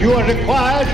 You are required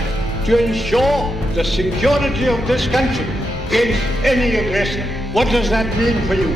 to ensure the security of this country against any aggressor. What does that mean for you?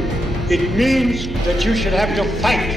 It means that you should have to fight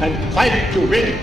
and fight to win.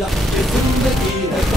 ये जिंदगी है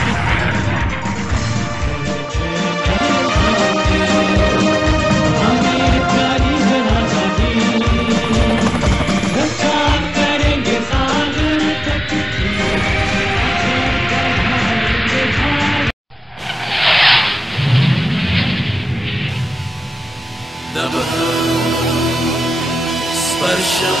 स्पर्शं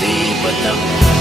दीपतम्।